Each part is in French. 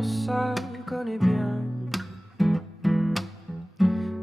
on se connaît bien.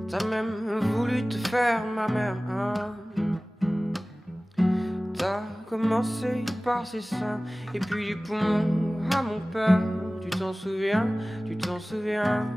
T'as même voulu te faire ma mère. Hein. T'as commencé par ses seins et puis du poumons à mon père. Tu t'en souviens, tu t'en souviens.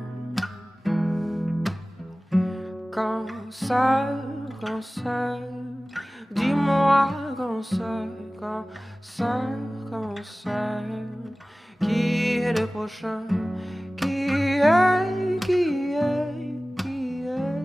Quand ça, quand ça, dis-moi quand ça, quand ça, quand ça est le prochain, qui est, qui est, qui est,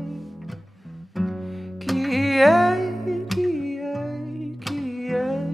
qui est, qui est, qui est,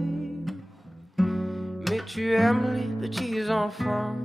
mais tu aimes les petits enfants.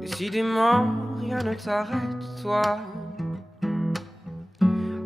Décidément, rien ne t'arrête, toi.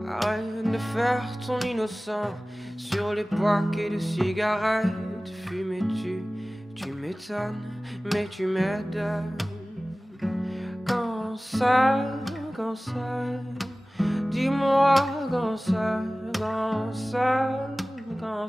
Arrête de faire ton innocent sur les paquets de cigarettes. Fumais-tu, tu m'étonnes, mais tu m'aides. Quand ça, dis-moi quand ça, quand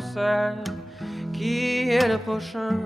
qui est le prochain,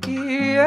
qui est,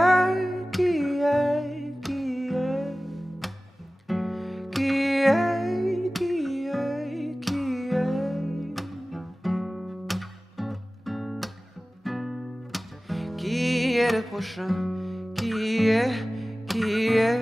est le prochain, qui est, qui est,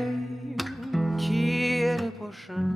qui est le prochain.